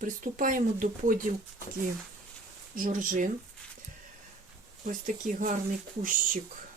Приступаємо до поділки жоржин. Ось такий гарний кущик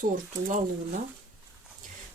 сорту лалуна.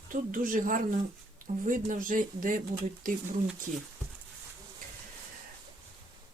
Тут дуже гарно видно вже, де будуть ті бруньки.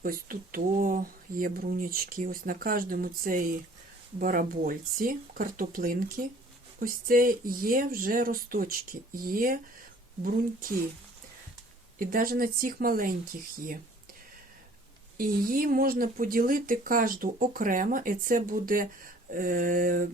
Ось тут о, є брунячки. Ось на кожному цій барабольці, картоплинки. Ось це є вже росточки, є бруньки. І навіть на цих маленьких є. І її можна поділити кожну окремо, і це буде е,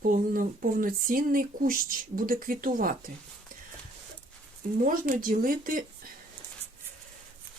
повно, повноцінний кущ, буде квітувати. Можна ділити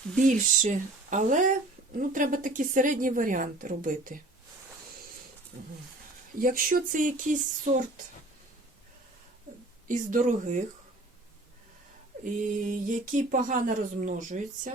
більше, але ну, треба такий середній варіант робити. Якщо це якийсь сорт із дорогих, який погано розмножується,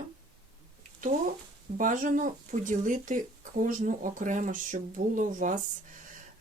то бажано поділити кожну окремо, щоб було у вас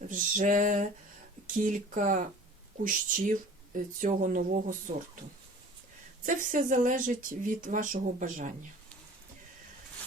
вже кілька кущів цього нового сорту. Це все залежить від вашого бажання.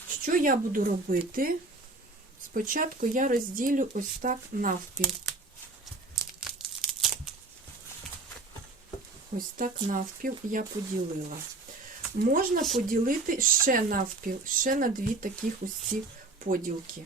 Що я буду робити? Спочатку я розділю ось так навпіл. Ось так навпіл я поділила. Можна поділити ще навпіл, ще на дві таких ось ці поділки.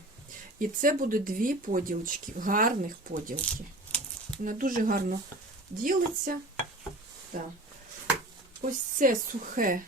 І це буде дві поділочки, гарних поділки. Вона дуже гарно ділиться. Так. Ось це сухе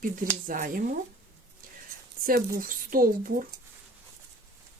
підрізаємо. Це був стовбур.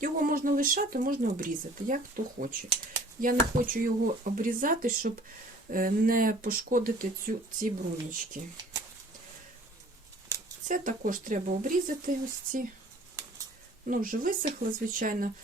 Його можна лишати, можна обрізати, як хто хоче. Я не хочу його обрізати, щоб не пошкодити цю, ці брунічки. Це також треба обрізати ось ці. Ну, вже висохло, звичайно.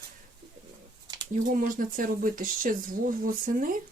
Його можна це робити ще з восени,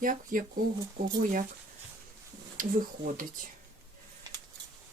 як якого, кого як виходить.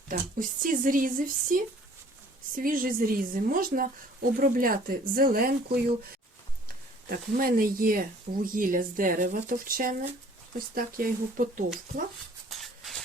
Так, ось ці зрізи всі, свіжі зрізи, можна обробляти зеленкою. Так, в мене є вугілля з дерева товчене. Ось так я його потовкла.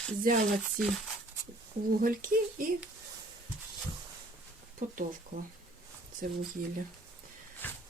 Взяла ці вугольки і потовкла це вугілля.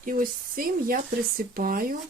І ось цим я присипаю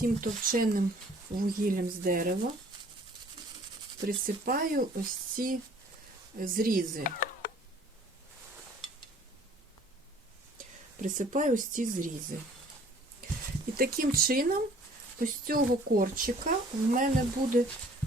цим товченим вугіллям з дерева, присипаю ось ці зрізи. Присипаю ось ці зрізи. І таким чином, ось цього корчика в мене буде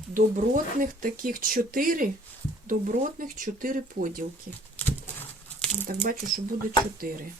добротних таких 4, добротних 4 поділки. Так бачу, що буде 4.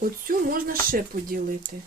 Оцю можна ще поділити,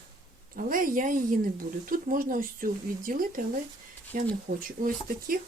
але я її не буду. Тут можна ось цю відділити, але я не хочу. Ось таких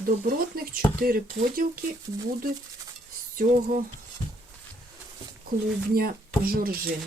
добротних 4 поділки будуть з цього клубня жоржин.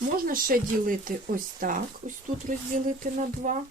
Можна ще ділити ось так, ось тут розділити на два.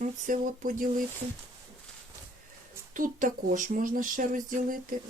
Оце от поділити. Тут також можна ще розділити.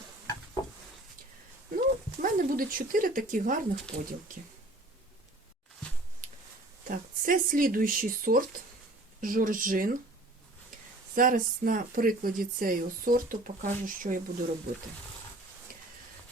Ну, в мене буде 4 такі гарних поділки. Так, це слідуючий сорт жоржин. Зараз на прикладі цього сорту покажу, що я буду робити.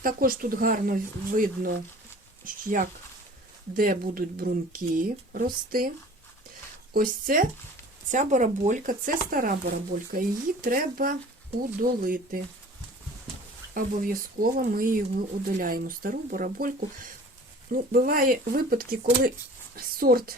Також тут гарно видно, як, де будуть бруньки рости. Ось це, ця бараболька, це стара бараболька, її треба удалити. Обов'язково ми його удаляємо, стару барабольку. Ну, Буває випадки, коли сорт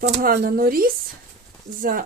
погано норіс за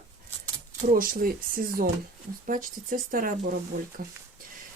прошлий сезон. Ось бачите, це стара бараболька.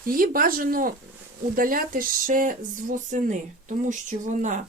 Її бажано удаляти ще з восени, тому що вона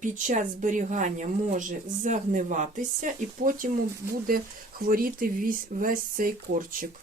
під час зберігання може загниватися і потім буде хворіти весь, весь цей корчик.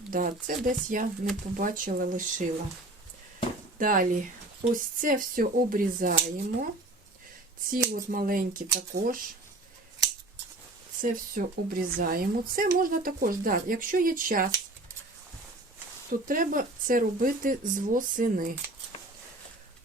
Да, це десь я не побачила, лишила. Далі, ось це все обрізаємо. Ці от маленькі також. Це все обрізаємо. Це можна також, да, якщо є час, то треба це робити з восени.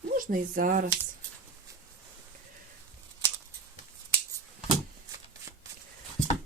Можна і зараз.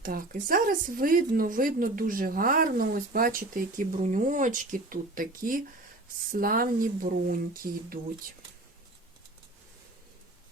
Так, і зараз видно, видно дуже гарно. Ось бачите, які бруньочки тут такі славні бруньки йдуть.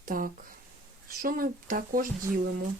Так, що ми також ділимо?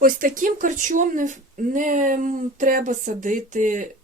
Ось таким корчом не, не треба садити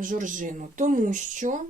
жоржину, тому що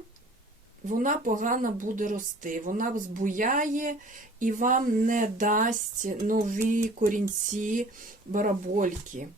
вона погано буде рости. Вона збуяє і вам не дасть нові корінці барабольки.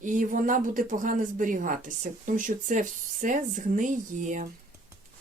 І вона буде погано зберігатися, тому що це все згниє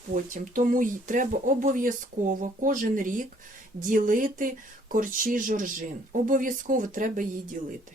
потім. Тому їй треба обов'язково кожен рік ділити корчі жоржин. Обов'язково треба її ділити.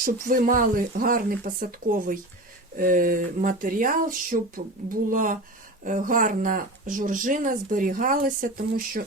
Щоб ви мали гарний посадковий е, матеріал, щоб була е, гарна жоржина, зберігалася, тому що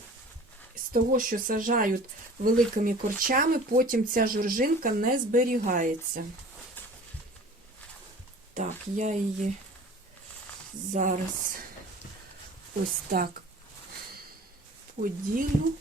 з того, що сажають великими корчами, потім ця жоржинка не зберігається. Так, я її зараз ось так поділю.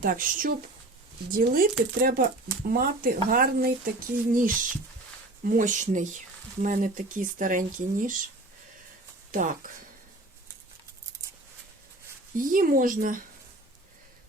Так, щоб ділити, треба мати гарний такий ніж, мощний. В мене такий старенький ніж. Так. Її можна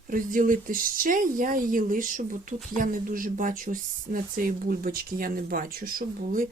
розділити ще, я її лишу, бо тут я не дуже бачу, на цієї бульбочки я не бачу, щоб були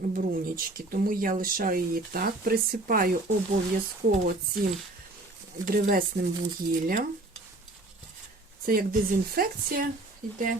брунічки. Тому я лишаю її так. Присипаю обов'язково цим древесним вугіллям. Це як дезінфекція йде.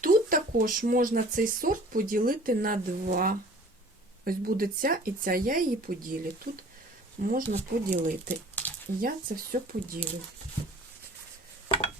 Тут також можна цей сорт поділити на два. Ось буде ця і ця, я її поділю. Тут можна поділити. Я це все поділю.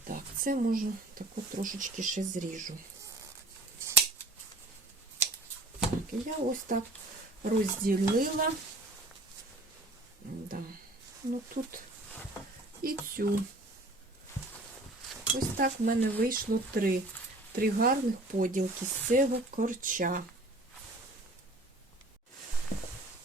Так, це можу таку трошечки ще зріжу. Так, я ось так розділила. Да. Ну тут і цю. Ось так в мене вийшло три. Три гарних поділки з цього корча.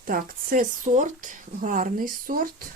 Так, це сорт, гарний сорт.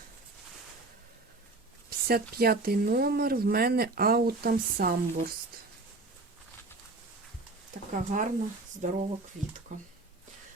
55 номер в мене Аутам Самборст. Така гарна, здорова квітка.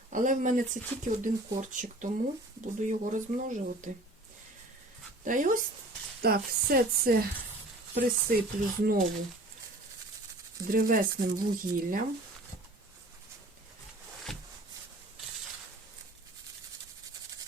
Але в мене це тільки один корчик, тому буду його розмножувати. Та й ось так, все це присиплю знову древесним вугіллям.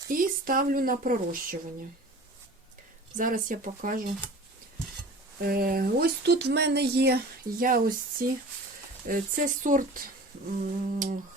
І ставлю на пророщування. Зараз я покажу. Е, ось тут в мене є, я ось ці, е, це сорт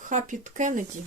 Хапіт Кеннеді.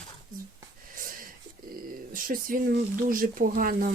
Щось він дуже погано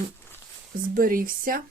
зберігся.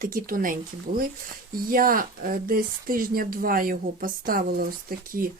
Такі тоненькі були. Я е, десь тижня-два його поставила ось такі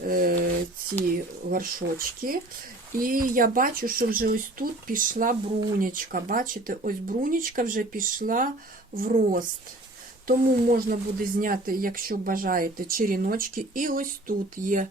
е, ці горшочки. І я бачу, що вже ось тут пішла брунячка. Бачите, ось брунячка вже пішла в рост. Тому можна буде зняти, якщо бажаєте, черіночки. І ось тут є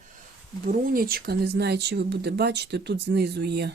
брунячка. Не знаю, чи ви будете бачити, тут знизу є.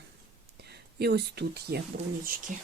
І ось тут є брунячки.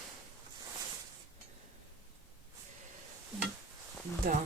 Да.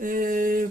Е,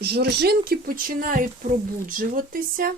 жоржинки починають пробуджуватися.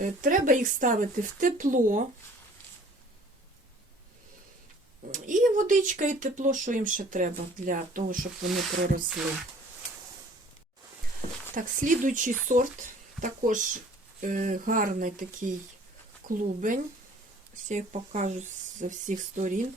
Е, Треба їх ставити в тепло. І водичка, і тепло, що їм ще треба для того, щоб вони проросли. Так, слідуючий сорт, також е, гарний такий клубень. Ось я їх покажу з всіх сторін.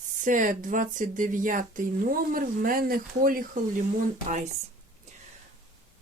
Це 29 номер. В мене Холіхал Limon Ice.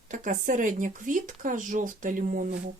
Така середня квітка, жовта лимонного,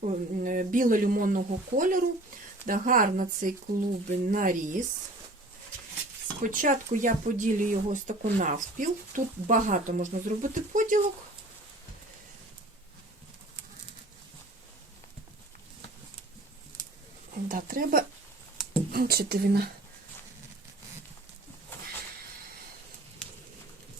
біло-лимонного кольору. Да, гарно цей клубень наріс. Спочатку я поділю його ось таку навпіл. Тут багато можна зробити поділок. Да, треба четвина.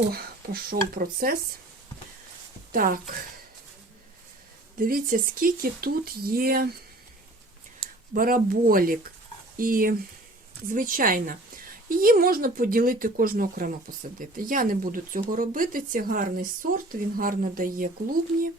О, пішов процес. Так, дивіться, скільки тут є бараболік. І, звичайно, Її можна поділити кожну окремо посадити. Я не буду цього робити. Це гарний сорт, він гарно дає клубні,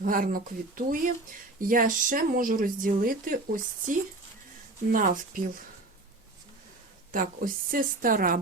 гарно квітує. Я ще можу розділити ось ці навпіл. Так, ось це стара е,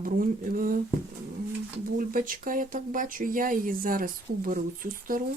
бульбочка, я так бачу. Я її зараз уберу, цю стару.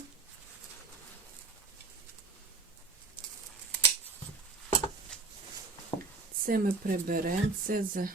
Це ми приберемо, це за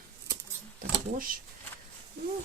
також. Ну,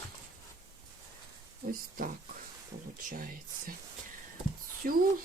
ось так виходить. Цю,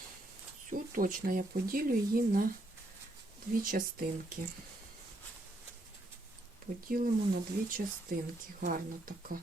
цю точно я поділю її на дві частинки. Поділимо на дві частинки. Гарна така.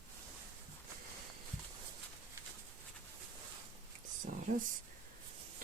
Зараз.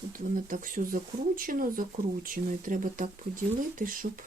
Тут воно так все закручено, закручено. І треба так поділити, щоб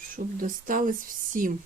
щоб досталось всім.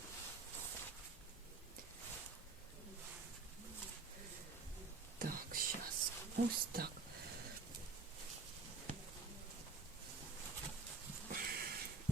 Так, зараз. Ось так.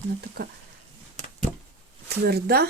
Вона така тверда.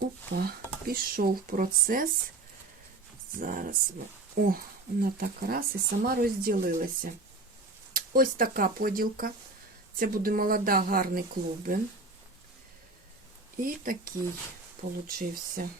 Опа, пішов процес. Зараз. О, вона так раз і сама розділилася. Ось така поділка. Це буде молода, гарний клубен. І такий получився.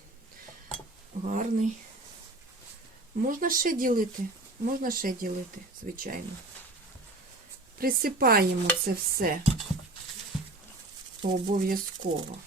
Гарний. Можна ще ділити. Можна ще ділити, звичайно. Присипаємо це все. Обов'язково.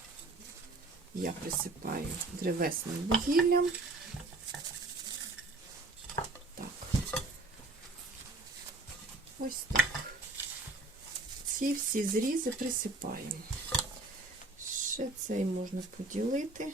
Я присипаю древесним вугіллям. Так. Ось так. Ці всі зрізи присипаємо. Ще цей можна поділити.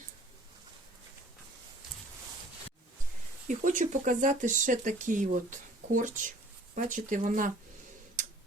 І хочу показати ще такий от корч. Бачите, вона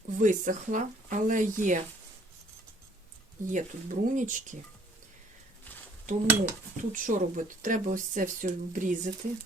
висохла, але є, є тут брунічки. Тому тут що робити? Треба ось це все обрізати.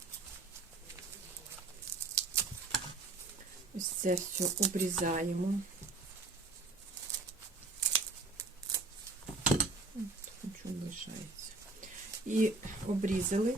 Ось це все обрізаємо. Нічого не лишається. І обрізали.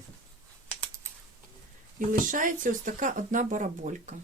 І лишається ось така одна бараболька.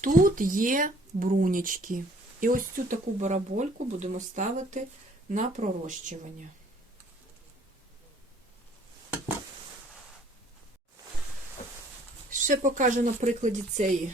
Тут є брунічки. І ось цю таку барабольку будемо ставити на пророщування. Ще покажу на прикладі цієї,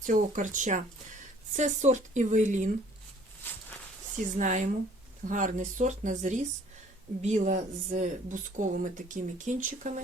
цього карча. Це сорт Івелін. Всі знаємо. Гарний сорт на зріз. Біла з бусковими такими кінчиками.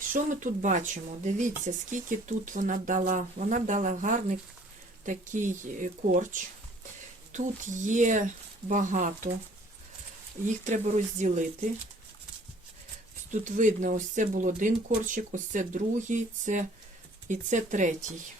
Що ми тут бачимо? Дивіться, скільки тут вона дала. Вона дала гарний такий е, корч. Тут є багато. Їх треба розділити. Тут видно, ось це був один корчик, ось це другий, це і це третій.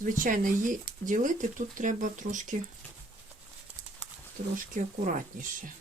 Звичайно, її ділити тут треба трошки, трошки акуратніше.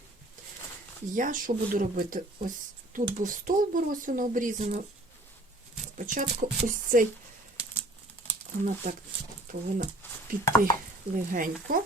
Я що буду робити? Ось тут був стовбур, ось воно обрізано. Спочатку ось цей, вона так повинна піти легенько.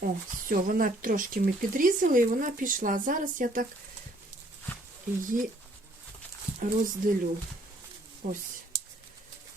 О, все, вона трошки ми підрізали і вона пішла. Зараз я так її розділю. Ось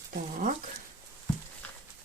так.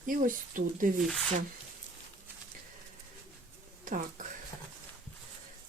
І ось тут, дивіться. Так.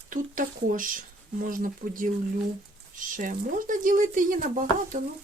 Тут також можна поділю ще. Можна ділити її на багато, ну,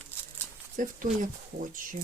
це хто як хоче.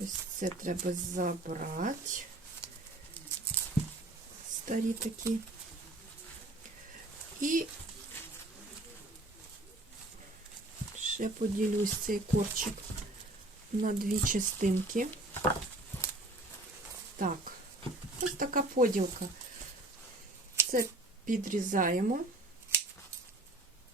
Ось це треба забрати. Старі такі. І ще поділюсь цей корчик на дві частинки. Так, ось така поділка. Це підрізаємо.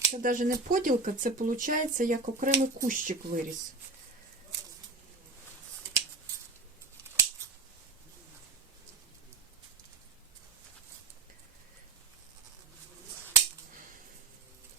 Це навіть не поділка, це виходить як окремий кущик виріс.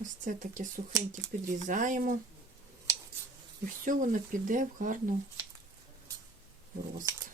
Ось це таке сухеньке підрізаємо. І все воно піде в гарну рост.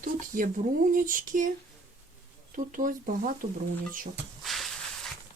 Тут Тут є брунячки. Тут ось багато брунячок.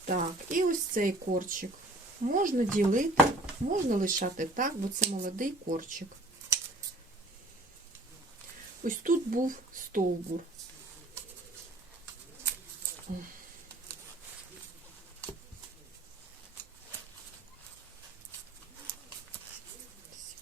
Так, і ось цей корчик. Можна ділити, можна лишати так, бо це молодий корчик. Ось тут був стовбур.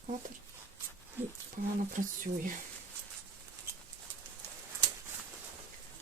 Секатор і погано працює.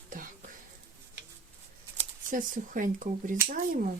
Так. Це сухенько обрізаємо.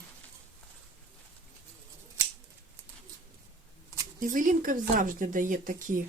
І завжди дає такі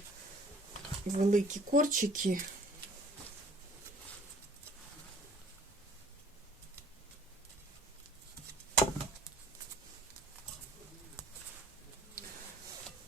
великі корчики.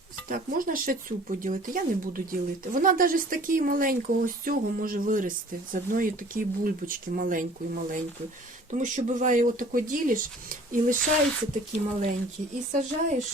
Ось так, можна ще цю поділити. Я не буду ділити. Вона навіть з такої маленького ось цього може вирости, з одної такої бульбочки маленької маленької. Тому що буває, отако ділиш і лишаються такі маленькі, і сажаєш.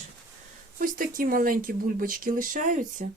Ось такі маленькі бульбочки лишаються.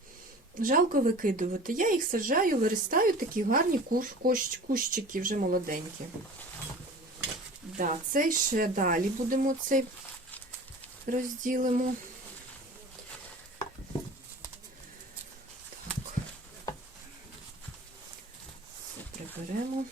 Жалко викидувати. Я їх сажаю, виростаю такі гарні кущ, кущики, вже молоденькі. Да, цей ще далі будемо цей розділимо. Приберемо.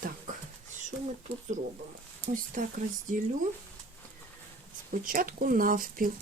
Так, що ми тут зробимо? Ось так розділю. Спочатку навпіл.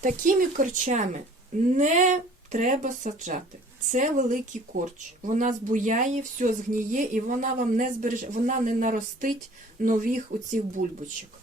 Такими корчами не треба саджати. Це великий корч. Вона збуяє, все згніє, і вона вам не збереже, вона не наростить нових оцих бульбочок.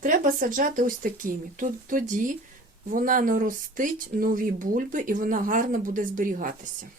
Треба саджати ось такими. Тоді вона наростить нові бульби і вона гарно буде зберігатися.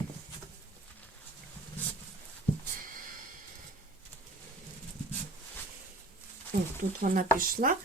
О, тут вона пішла.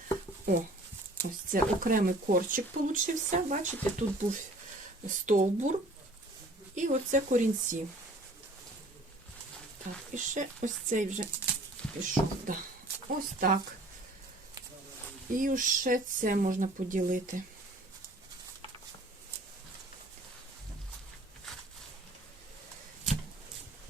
О, ось це окремий корчик получився. Бачите, тут був стовбур і оце корінці. Так, і ще ось цей вже пішов. Да. Ось так. І ще це можна поділити.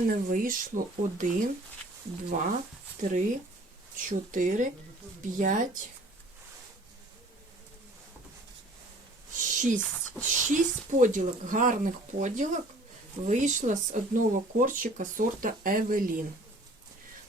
Мене вийшло 1, 2, 3, 4, 5, 6. 6 поділок, гарних поділок вийшло з одного корчика сорта Евелін.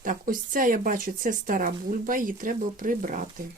Так, ось ця, я бачу, це стара бульба, її треба прибрати.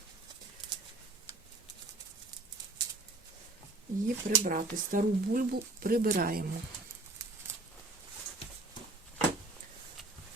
Її прибрати. Стару бульбу прибираємо.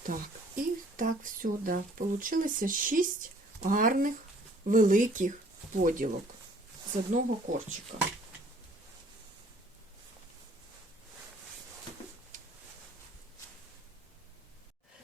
Так, і так, все, да. Получилося 6 гарних, великих поділок з одного корчика.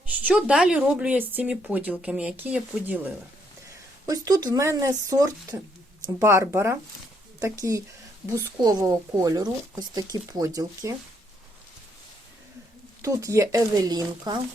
Що далі роблю я з цими поділками, які я поділила? Ось тут в мене сорт Барбара, такий бускового кольору, ось такі поділки. Тут є Евелінка.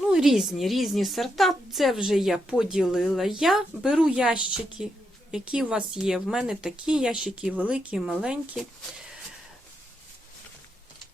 Ну, різні, різні сорта. Це вже я поділила. Я беру ящики, які у вас є. В мене такі ящики, великі, маленькі.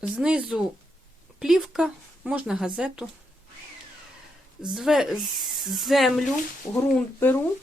Знизу плівка, можна газету. Зве... Землю, ґрунт беру.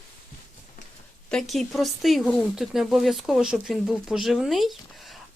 Такий простий ґрунт. Тут не обов'язково, щоб він був поживний,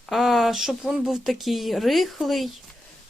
а щоб він був такий рихлий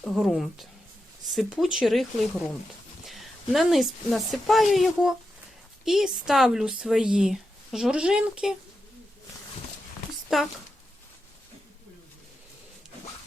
ґрунт. Сипучий рихлий ґрунт. На низ насипаю його і ставлю свої жоржинки. Ось так.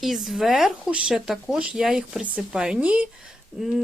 І зверху ще також я їх присипаю. Ні,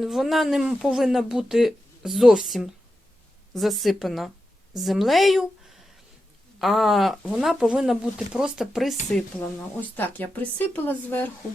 вона не повинна бути зовсім засипана землею, а вона повинна бути просто присиплена. Ось так я присипала зверху.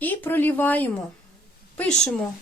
І проліваємо, пишемо,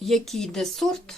який йде сорт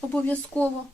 обов'язково.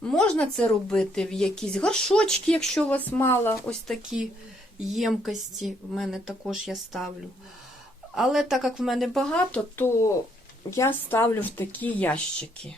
Можна це робити в якісь горшочки, якщо у вас мало ось такі ємкості. В мене також я ставлю. Але так як в мене багато, то я ставлю в такі ящики.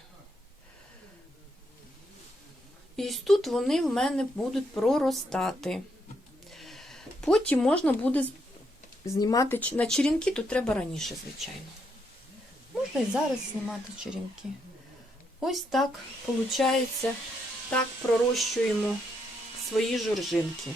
І тут вони в мене будуть проростати. Потім можна буде знімати на черенки, то треба раніше, звичайно. Можна і зараз знімати черенки. Ось так виходить, так пророщуємо свої жоржинки.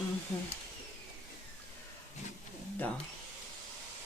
Угу. Да.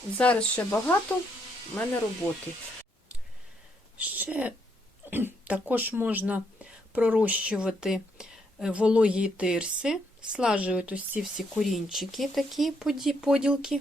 Зараз ще багато в мене роботи. Ще також можна пророщувати е, вологі тирси, слажують ось ці всі корінчики, такі поді- поділки,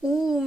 у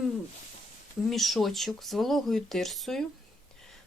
мішочок з вологою тирсою,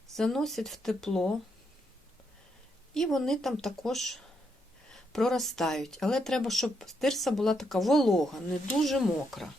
заносять в тепло, і вони там також проростають. Але треба, щоб тирса була така волога, не дуже мокра,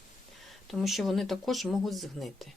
тому що вони також можуть згнити.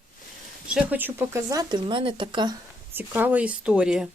Ще хочу показати, в мене така цікава історія.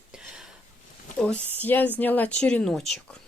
Ось я зняла черіночок.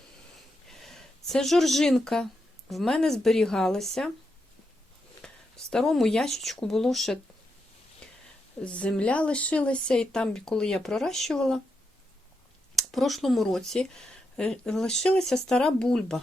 Це жоржинка. В мене зберігалася. В старому ящичку було ще земля лишилася, і там, коли я проращувала, в прошлому році е, лишилася стара бульба.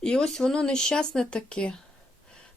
І ось воно нещасне таке,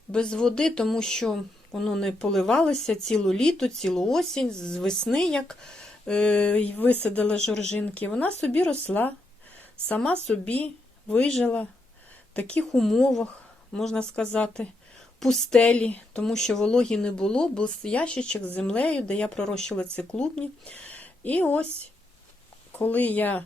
без води, тому що воно не поливалося цілу літо, цілу осінь, з весни, як е, висадила жоржинки. Вона собі росла, сама собі вижила в таких умовах, можна сказати, пустелі, тому що вологі не було, був ящичок з землею, де я пророщила ці клубні. І ось, коли я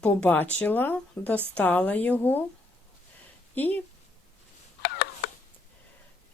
побачила, достала його і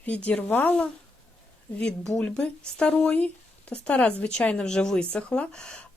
відірвала від бульби старої. Та стара, звичайно, вже висохла.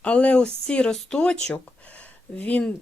Але ось цей росточок, він,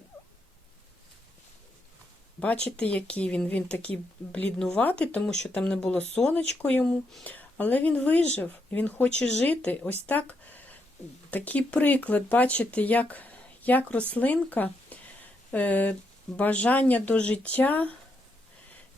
бачите, який він? Він такий бліднуватий, тому що там не було сонечко йому. Але він вижив, він хоче жити. Ось так, такий приклад, бачите, як, як рослинка, е, бажання до життя,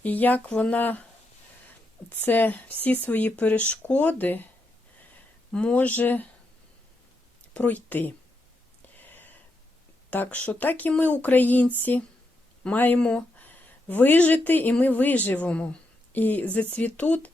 і як вона це всі свої перешкоди може пройти. Так що, так і ми, українці, маємо вижити, і ми виживемо. І зацвітуть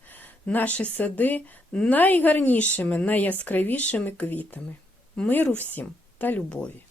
наші сади найгарнішими, найяскравішими квітами. Миру всім та любові.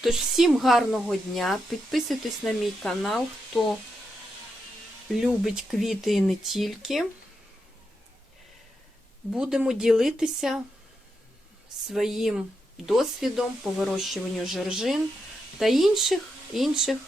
Тож всім гарного дня. Підписуйтесь на мій канал, хто любить квіти і не тільки. Будемо ділитися своїм досвідом по вирощуванню жержин та інших інших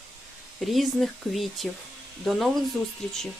різних квітів. До нових зустрічей!